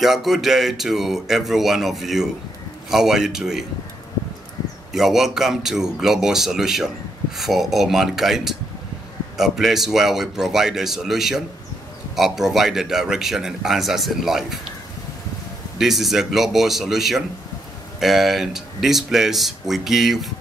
Yeah, good day to every one of you. How are you doing? You are welcome to Global Solution for All Mankind, a place where we provide a solution or provide a direction and answers in life. This is a global solution, and this place we give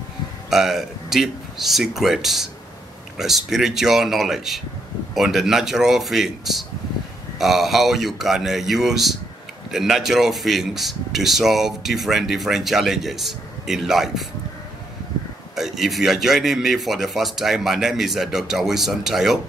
uh, deep secrets, uh, spiritual knowledge on the natural things, uh, how you can uh, use the natural things to solve different different challenges in life. Uh, if you are joining me for the first time, my name is uh, Dr. Wilson Tayo,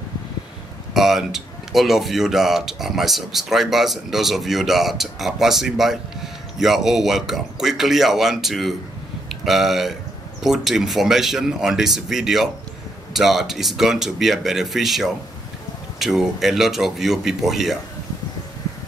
and all of you that are my subscribers and those of you that are passing by, you are all welcome. Quickly, I want to uh, put information on this video that is going to be a beneficial to a lot of you people here.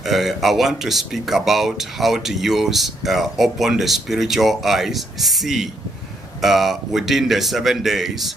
Uh, I want to speak about how to use uh, open the spiritual eyes, see uh, within the seven days.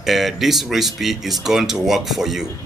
Uh, this recipe is going to work for you.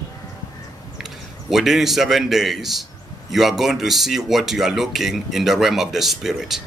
Within seven days, you are going to see what you are looking in the realm of the spirit.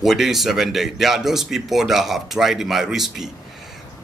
Within seven days, there are those people that have tried my recipe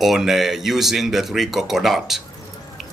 on uh, using the three coconut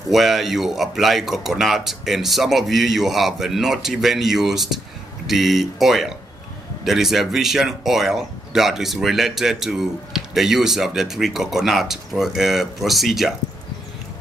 where you apply coconut and some of you you have not even used the oil. There is a vision oil that is related to the use of the three coconut pro, uh, procedure.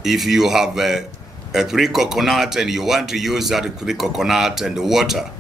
If you have a, a three coconut and you want to use that three coconut and the water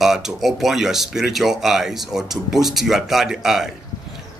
uh, to open your spiritual eyes or to boost your third eye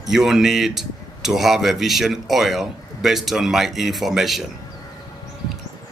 you need to have a vision oil based on my information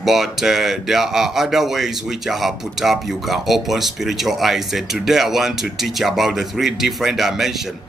but uh, there are other ways which I have put up. You can open spiritual eyes. And today I want to teach about the three different dimensions,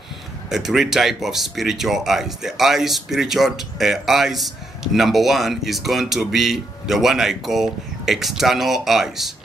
the three type of spiritual eyes. The eyes, spiritual uh, eyes, number one is going to be the one I call external eyes.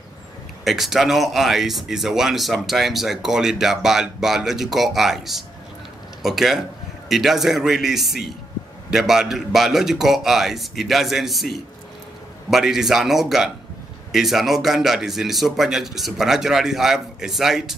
External eyes is the one sometimes I call it the bi biological eyes. Okay? It doesn't really see. The bi biological eyes, it doesn't see but it is an organ. It's an organ that is in supernaturally have a sight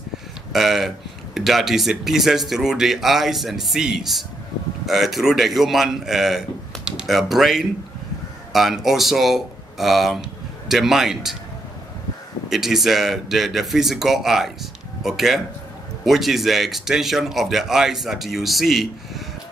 uh, that is a pieces through the eyes and sees uh, through the human uh, uh brain and also um, the mind. It is uh, the, the physical eyes, okay? Which is the extension of the eyes that you see,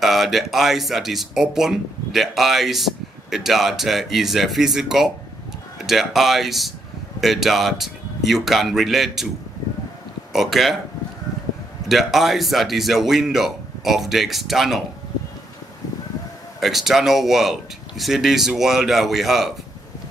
uh, the eyes that is open, the eyes that is physical, the eyes that you can relate to. Okay? The eyes that is a window of the external, external world. You see this world that we have,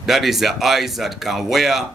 that is the eyes that can wear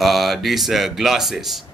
uh, these uh, glasses.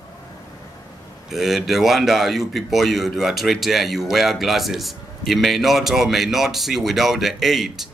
Uh, the one that you people you do are treating and you wear glasses. You may not or may not see without the aid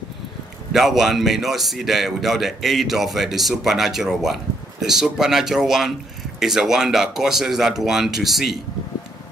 that one may not see that without the aid of uh, the supernatural one. The supernatural one is the one that causes that one to see.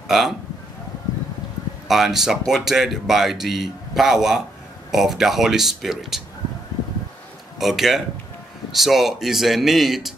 Huh? And supported by the power of the Holy Spirit. Okay? So is a need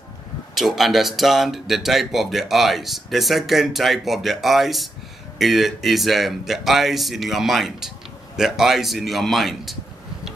to understand the type of the eyes. The second type of the eyes is, is um, the eyes in your mind. The eyes in your mind.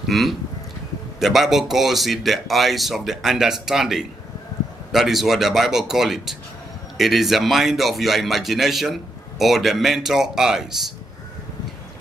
Hmm? The Bible calls it the eyes of the understanding. That is what the Bible call it. It is the mind of your imagination or the mental eyes.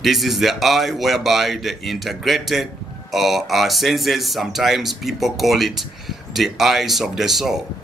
This is the eye whereby the integrated or our senses, sometimes people call it the eyes of the soul.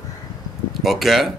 Okay?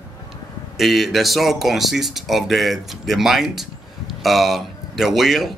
The soul consists of the, the mind, uh, the will,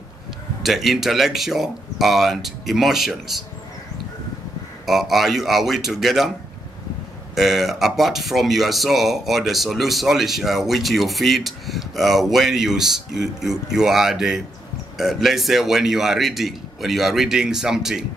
the intellectual, and emotions. Uh, are you are we together? Uh, apart from your soul or the solish uh, which you feed uh, when you, you you you are the uh, let's say when you are reading when you are reading something.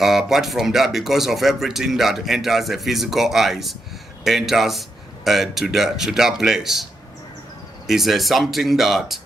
Uh, apart from that, because of everything that enters the physical eyes, enters to the to that place, is something that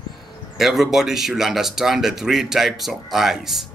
everybody should understand. The three types of eyes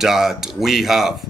that we have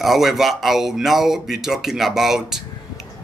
However, I will now be talking about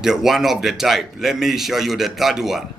the one of the type. Let me show you the third one.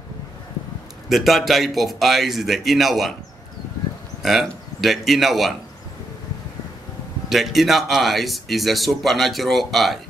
The third type of eyes is the inner one. Eh? The inner one. The inner eyes is a supernatural eye.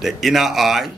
The inner eye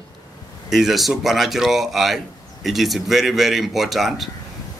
is a supernatural eye. It is very, very important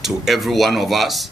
to every one of us.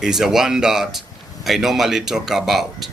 It's the one that I normally talk about.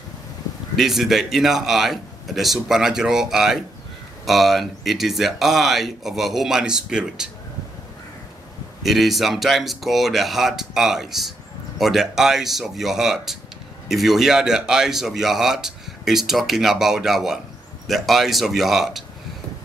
This is the inner eye, the supernatural eye, and it is the eye of a human spirit. It is sometimes called the heart eyes or the eyes of your heart. If you hear the eyes of your heart, it's talking about that one, the eyes of your heart.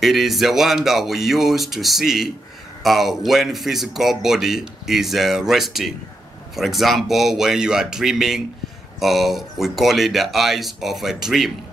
It is the one that we use to see uh, when physical body is uh, resting. For example, when you are dreaming, uh, we call it the eyes of a dream,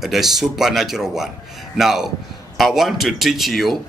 the supernatural one. Now, I want to teach you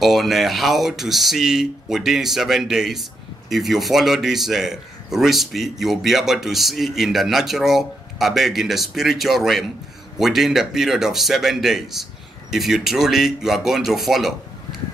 on uh, how to see within seven days. If you follow this uh, recipe, you'll be able to see in the natural, I beg, in the spiritual realm within the period of seven days. If you truly, you are going to follow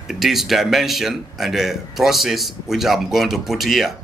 this dimension and the process which I'm going to put here,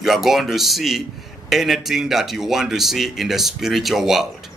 you are going to see anything that you want to see in the spiritual world.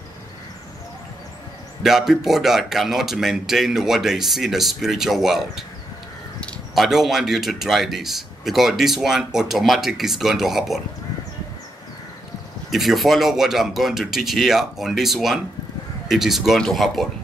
There are people that cannot maintain what they see in the spiritual world. I don't want you to try this because this one automatic is going to happen. If you follow what I'm going to teach here on this one, it is going to happen.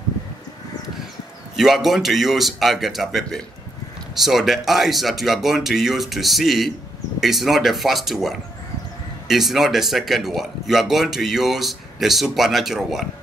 You are going to use alligator pepper. So the eyes that you are going to use to see is not the first one. It's not the second one. You are going to use the supernatural one.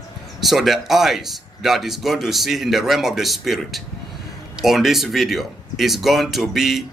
So the eyes that is going to see in the realm of the spirit on this video is going to be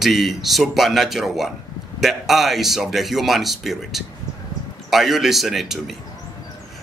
the supernatural one. The eyes of the human spirit. Are you listening to me?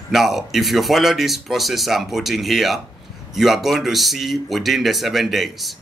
Now, if you follow this process I'm putting here, you are going to see within the seven days.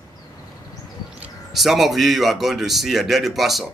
Some of you, you are going to see a dead person.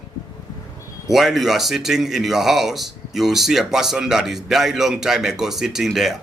While you are sitting in your house, you will see a person that is died long time ago sitting there.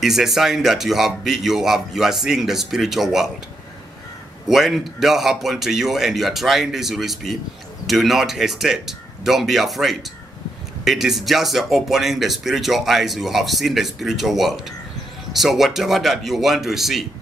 It's a sign that you have be, you have you are seeing the spiritual world. When that happen to you and you are trying this recipe, do not hesitate. Don't be afraid. It is just opening the spiritual eyes. You have seen the spiritual world. So whatever that you want to see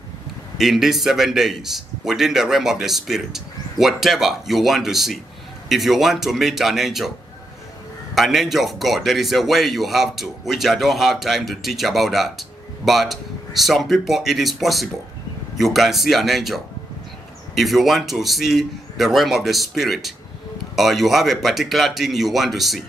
in these seven days within the realm of the spirit, whatever you want to see, if you want to meet an angel, an angel of God, there is a way you have to, which I don't have time to teach about that. But some people, it is possible. You can see an angel. If you want to see the realm of the spirit, or you have a particular thing you want to see,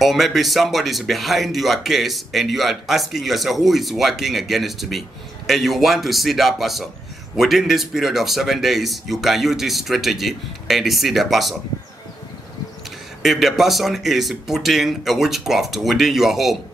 or maybe somebody is behind your case and you are asking yourself, who is working against me? And you want to see that person. Within this period of seven days, you can use this strategy and see the person. If the person is putting a witchcraft within your home,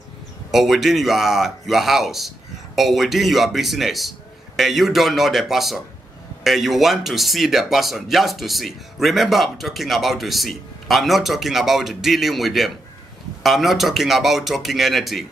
or within your, your house, or within your business, and you don't know the person, and you want to see the person, just to see. Remember, I'm talking about to see. I'm not talking about dealing with them. I'm not talking about talking anything.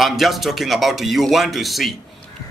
I'm just talking about you want to see.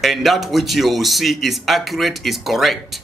And that which you will see is accurate, is correct.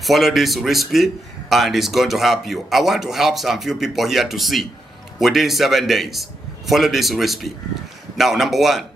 Follow this recipe and it's going to help you. I want to help some few people here to see within seven days. Follow this recipe. Now, number one,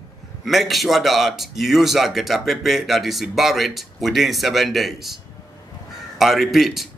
make sure that you use a getapepe that is buried within seven days. I repeat,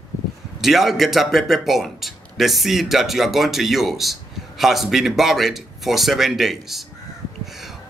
the getapepe pond, the seed that you are going to use, has been buried for seven days.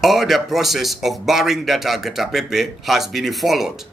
All the process of burying that alligator pepper has been followed.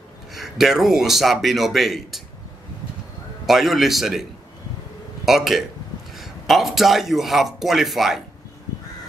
The rules have been obeyed. Are you listening? Okay. After you have qualified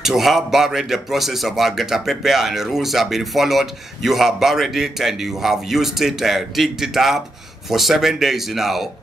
to have buried the process of alligator pepper and the rules have been followed, you have buried it and you have used it, uh, digged it up for seven days now.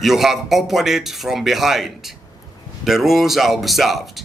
You have opened it from behind the rules are observed.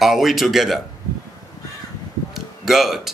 Are we together? Good.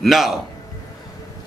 Now,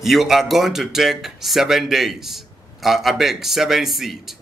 you are going to take seven days. I beg, seven seed.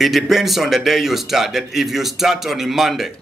It depends on the day you start. That if you start on a Monday,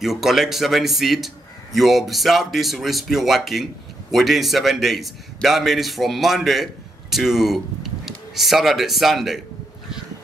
you collect seven seed. You observe this recipe working within seven days. That means from Monday to Saturday, Sunday,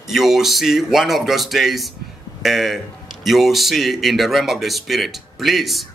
you will see one of those days uh, you will see in the realm of the spirit. Please,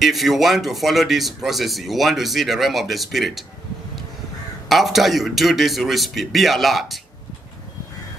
if you want to follow this process, you want to see the realm of the spirit. After you do this recipe, be alert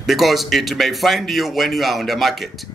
because it may find you when you are on the market.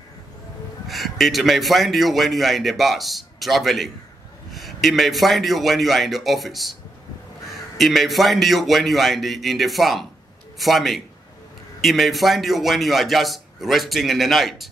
It may find you when you are in the bus traveling. It may find you when you are in the office. It may find you when you are in the in the farm farming. It may find you when you are just resting in the night.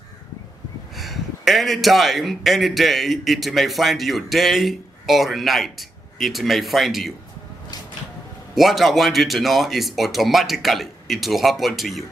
Anytime, any day, it may find you, day or night, it may find you. What I want you to know is automatically it will happen to you.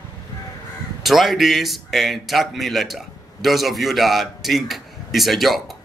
Try this and tag me later. Those of you that think it's a joke.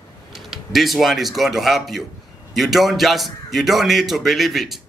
This one is going to help you. You don't just, you don't need to believe it.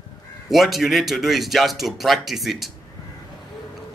What you need to do is just to practice it.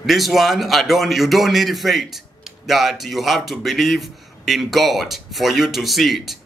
This one, I don't, you don't need faith that you have to believe in God for you to see it.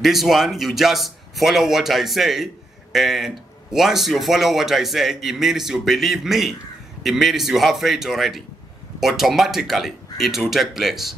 This one, you just follow what I say, and once you follow what I say, it means you believe me. It means you have faith already. Automatically, it will take place.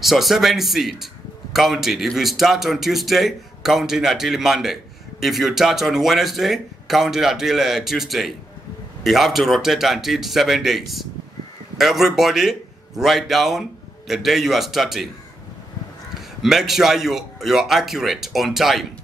So seven seed, counted. If you start on Tuesday, counting until Monday. If you start on Wednesday, count it until uh, Tuesday. You have to rotate until seven days. Everybody, write down the day you are starting. Make sure you, you're accurate on time.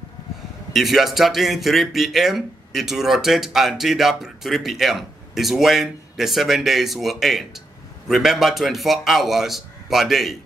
If you are starting 3 p.m., it will rotate until that 3 p.m. is when the seven days will end. Remember 24 hours per day.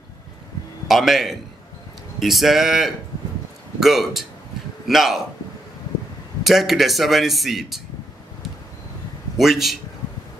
Amen. He said, Good. Now, take the seven seed, which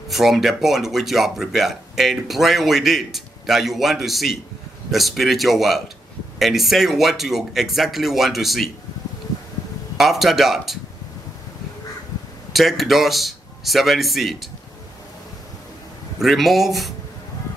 from the pond which you have prepared, and pray with it that you want to see the spiritual world. And say what you exactly want to see. After that, take those seven seed, remove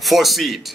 four seed,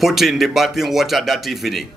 put in the bathing water that evening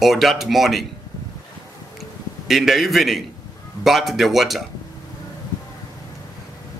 or that morning. In the evening, bath the water.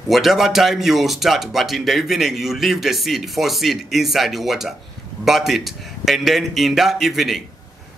Whatever time you start, but in the evening you leave the seed, four seed inside the water, bath it, and then in that evening,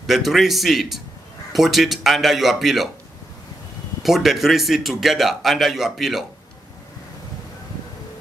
the three seed, put it under your pillow. Put the three seed together under your pillow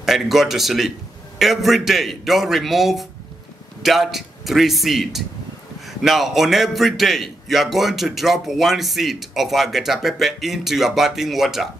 and go to sleep. Every day, don't remove that three seed. Now, on every day, you are going to drop one seed of alligator pepper into your bathing water.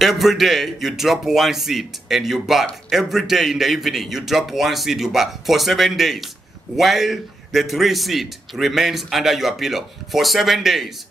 Every day, you drop one seed and you bath. Every day in the evening, you drop one seed, you bath for seven days. While the three seed remains under your pillow. For seven days,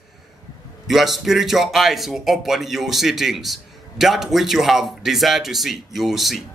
your spiritual eyes will open, you will see things. That which you have desired to see, you will see.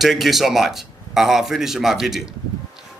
Thank you so much. I have finished my video.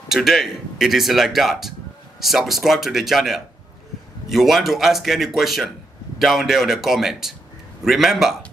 Today, it is like that. Subscribe to the channel. You want to ask any question down there on the comment. Remember,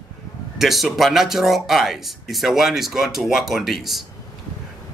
the supernatural eyes is the one is going to work on this.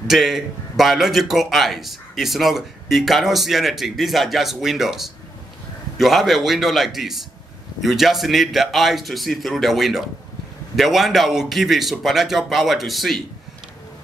The biological eyes is not, it cannot see anything. These are just windows. You have a window like this. You just need the eyes to see through the window. The one that will give you supernatural power to see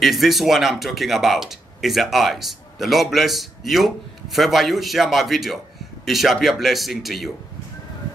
is this one I'm talking about, is the eyes. The Lord bless you, favor you, share my video. It shall be a blessing to you.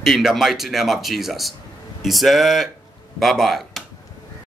In the mighty name of Jesus. He said, bye-bye.